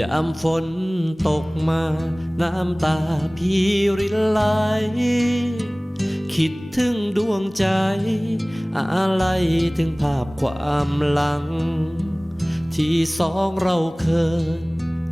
ยามฝนตกมา น้ำตาพี่รินไหล คิดถึงดวงใจ อะไรถึงภาพความหลัง ที่สองเราเคย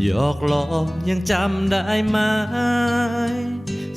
หยอกล้อยังจำได้ไหม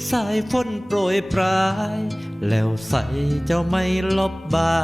สายฝนโปรยปลาย แล้วใส่เจ้าไม่ลบบา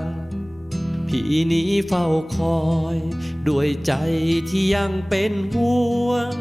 ง พี่นี้เฝ้าคอย ด้วยใจที่ยังเป็นห่วง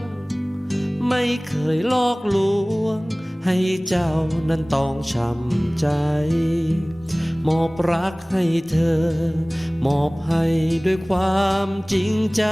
ไม่เคยลอกลวง ให้เจ้านั้นต้องช้ำใจ มอบรักให้เธอ มอบให้ด้วยความจริงใจ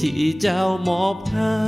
ที่เจ้ามอบให้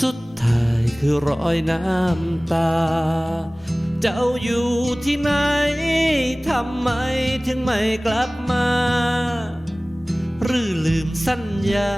สุดท้ายคือรอยน้ำตา เจ้าอยู่ที่ไหนำไมถึงไม่กลับมา หรือลืมสัญญา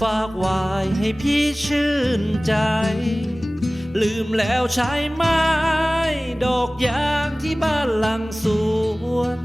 ฝากไว้ให้พี่ชื่นใจ ลืมแล้วใช่ไหมดอกยางที่บ้านหลังสวน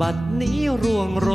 บัดนี้ร่วงโร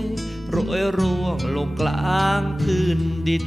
ย โรยร่วงลงกลางพื้นดิน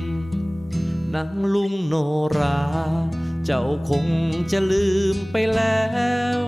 นางลุงโนรา เจ้าคงจะลืมไปแล้ว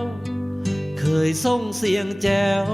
ยส่งเสียงแจว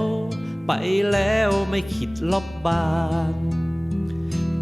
ไปแล้วไม่คิดลบบาน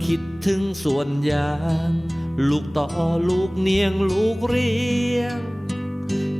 คิดถึงส่วนยางลูกต่อลูกเนียงลูกเรียง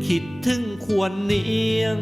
คิดถึงควรเนียง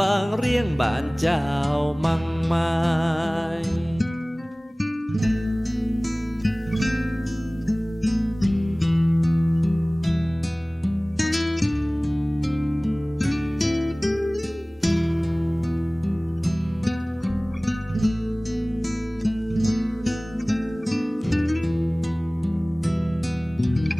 บางเรียงบานเจ้ามั่งไม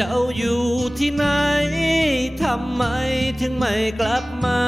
จ้าอยู่ที่ไหน ทำไมถึงไม่กลับมา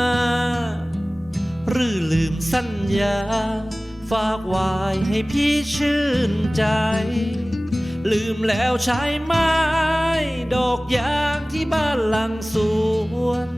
หรือลืมสัญญา ฝากไว้ให้พี่ชื่นใจ ลืมแล้วใช่ไหมดอกยางที่บ้านหลังสวน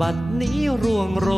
บัดนี้ร่วงโร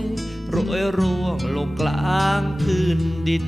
ย โรยร่วงลงกลางพื้นดิน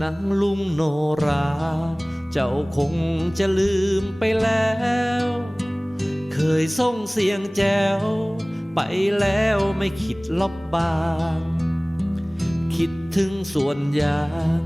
นางลุงโนรา จ้าคงจะลืมไปแล้ว เคยส่งเสียงแจวไปแล้วไม่คิดลบบาง คิดถึงส่วนยาง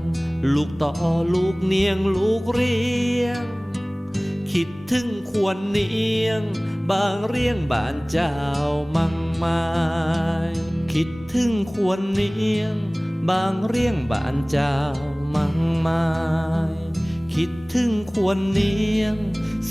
ลูกต่อลูกเนียงลูกเรียง คิดถึงควรเนียง บางเรียงบ้านเจ้ามั่งไมายคิดถึงควรเนียง บางเรียงบ้านเจ้ามั่งไมาย คิดถึงควรเนียง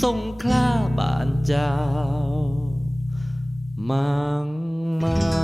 สงคลาบ้านเจ้า มั่งมา